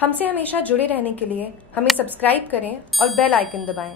हमसे हमेशा जुड़े रहने के लिए हमें सब्सक्राइब करें और बेल आइकन दबाएँ।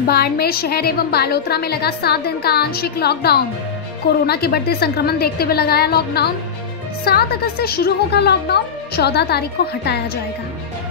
बाड़मेर शहर एवं बालोतरा में लगा सात दिन का आंशिक लॉकडाउन। कोरोना के बढ़ते संक्रमण देखते हुए लगाया लॉकडाउन। सात अगस्त से शुरू होगा लॉकडाउन, चौदह तारीख को हटाया जाएगा।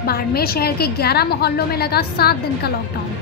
बाड़मेर शहर के ग्यारह मोहल्लों में लगा सात दिन का लॉकडाउन।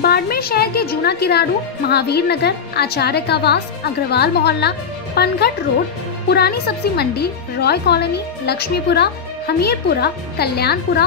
बाड़मेर शहर के जूना किराड़ू, महावीर नगर, आचार्य कावास अग्रवाल मोहल्ला, पनघट रोड पुरानी सब्ज़ी मंडी, रॉय कॉलोनी, लक्ष्मीपुरा, हमीरपुरा, कल्याणपुरा,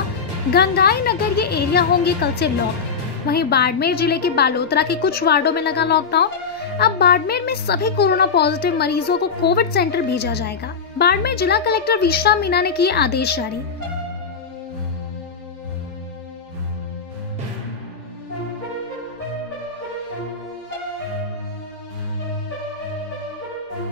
गंगाई नगर ये एरिया होंगे कल से लॉक वहीं बाड़मेर ज़िले के बालोतरा के कुछ वार्डो में लगा लॉकडाउन अब बाड़मेर में सभी कोरोना पॉजिटिव मरीजों को कोविड सेंटर भेजा जाएगा. बाड़मेर जिला कलेक्टर विश्राम मीना ने किए आदेश जारी.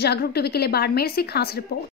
जागरूक टीवी के लिए बाड़मेर से खास रिपोर्ट।